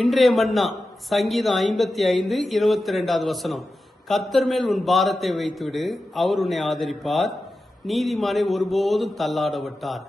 இன்றைய மன்னா சங்கீதம் ஐம்பத்தி ஐந்து இருபத்தி ரெண்டாவது வசனம். கத்தர் மேல் உன் பாரத்தை வைத்துவிடு அவர் உன்னை ஆதரிப்பார். நீதிமானை ஒருபோதும் தள்ளாட விட்டார்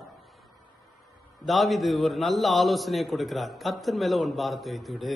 தாவிது ஒரு நல்ல ஆலோசனையை கொடுக்கிறார். கத்தர் மேல உன் பாரத்தை வைத்துவிடு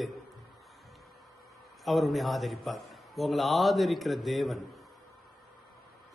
அவர் உன்னை ஆதரிப்பார். உங்களை ஆதரிக்கிற தேவன்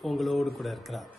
உங்களோடு கூட இருக்கிறார்.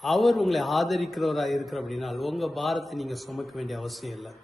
அவர் உங்களை ஆதரிக்கிறவராக இருக்கிற அப்படின்னால் உங்கள் பாரத்தை நீங்கள் சுமக்க வேண்டிய அவசியம் இல்லை.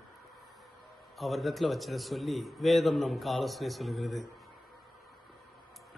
அவரிடத்தில் வச்சிட சொல்லி வேதம் நமக்கு ஆலோசனை சொல்லுகிறது.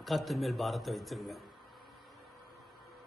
கத்து மேல் பாரத்தை வைத்திருங்க.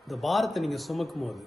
இந்த பாரத்தை நீங்கள் சுமக்கும் போது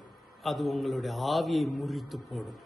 அது உங்களுடைய ஆவியை முறித்து போடும்.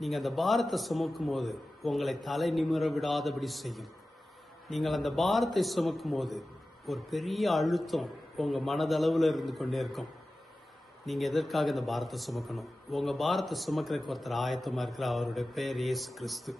நீங்கள் அந்த பாரத்தை சுமக்கும் போது உங்களை தலை நிமிர விடாதபடி செய்யும். நீங்கள் அந்த பாரத்தை சுமக்கும் போது ஒரு பெரிய அழுத்தம் உங்கள் மனதளவில் இருந்து கொண்டே இருக்கும். நீங்கள் எதற்காக இந்த பாரத்தை சுமக்கணும்? உங்கள் பாரத்தை சுமக்கிறதுக்கு ஒருத்தர் ஆயத்தமாக இருக்கிற அவருடைய பேர் இயேசு கிறிஸ்து.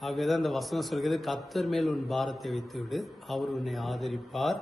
ஆகவேதான் இந்த வசனம் சொல்கிறது கத்தர் மேல் உன் பாரத்தை வைத்து விடு அவர் உன்னை ஆதரிப்பார்.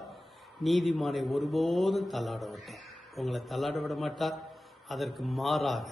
நீதிமானை ஒருபோதும் தள்ளாட விட்டார் உங்களை தள்ளாட விட மாட்டார் அதற்கு மாறாக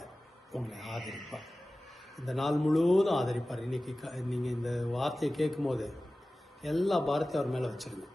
உங்களை ஆதரிப்பார். இந்த நாள் முழுவதும் ஆதரிப்பார். இன்னைக்கு க- இந்த வார்த்தையை கேட்கும்போது எல்லா பாரத்தையும் அவர் மேலே வச்சிருங்க.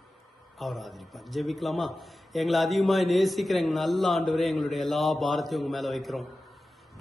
அவர் ஆதரிப்பார். ஜெபிக்கலாமா? எங்களை அதிகமாக நேசிக்கிற எங்கள் நல்ல ஆண்டவரே எங்களுடைய எல்லா பாரத்தையும் உங்கள் மேலே வைக்கிறோம்.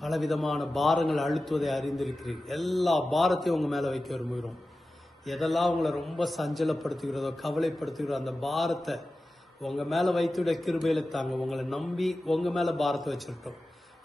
பலவிதமான பாரங்கள் அழுத்துவதை அறிந்திருக்கிறீர். எல்லா பாரத்தையும் உங்கள் மேலே வைக்க விரும்புகிறோம். எதெல்லாம் உங்களை ரொம்ப சஞ்சலப்படுத்துகிறதோ கவலைப்படுத்துகிறதோ அந்த பாரத்தை உங்கள் மேலே வைத்துவிட கிருபையில தாங்க. உங்களை நம்பி உங்கள் மேலே பாரத்தை வச்சுருட்டோம்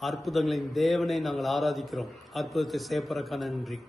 அற்புதங்களின் தேவனை நாங்கள் ஆராதிக்கிறோம். அற்புதத்தை செய்யப்படுறக்கா நன்றி.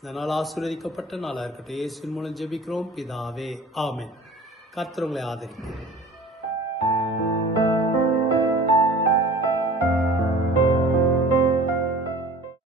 இந்த நாள் ஆசீர்வதிக்கப்பட்ட நாளாக இருக்கட்டும். இயேசுவின் மூலம் ஜெபிக்கிறோம். பிதாவே ஆமேன். கர்த்தவங்களை உங்களை ஆதரிக்கிறோம்